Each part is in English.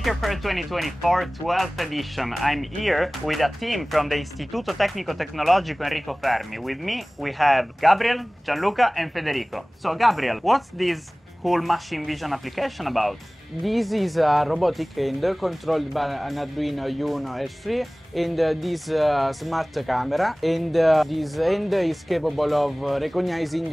Maker Faire 2024 12th edition. I'm here with a team from the Istituto Tecnico Tecnologico Enrico Fermi. With me, we have Gabriel, Gianluca, and Federico. So, Gabriel, what's this cool machine vision application about? This is a robotic hand controlled by an Arduino Uno R3 and uh, this uh, smart camera and uh, this hand is capable of uh, recognizing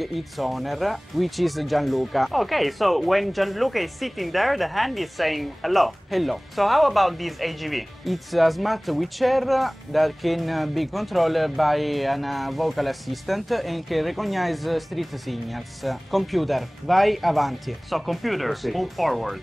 its owner which is Gianluca. Okay, so when Gianluca is sitting there, the hand is saying hello. Hello. So how about this AGV? It's a smart wheelchair that can uh, be controlled by a uh, vocal assistant and can recognize street signals. Computer, vai avanti. So computer, Sì. move forward.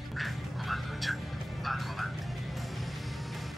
Comando già, vado avanti.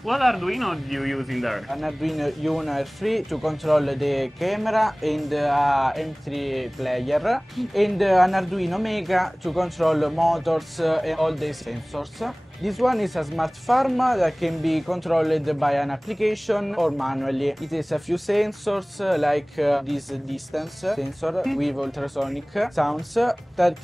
What Arduino do you use in there? An Arduino Uno R3 to control the camera and uh, MP3 player and uh, an Arduino Mega to control motors uh, and all the sensors. This one is a smart farm that can be controlled by an application or manually. It has a few sensors uh, like uh, this distance sensor with ultrasonic sounds that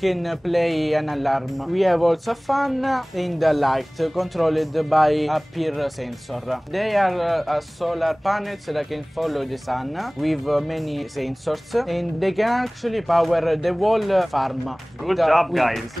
can play an alarm. We have also a fan and a light controlled by a PIR sensor. They are uh, solar panels that can follow the sun with many sensors and they can actually power the whole farm. Good job, guys.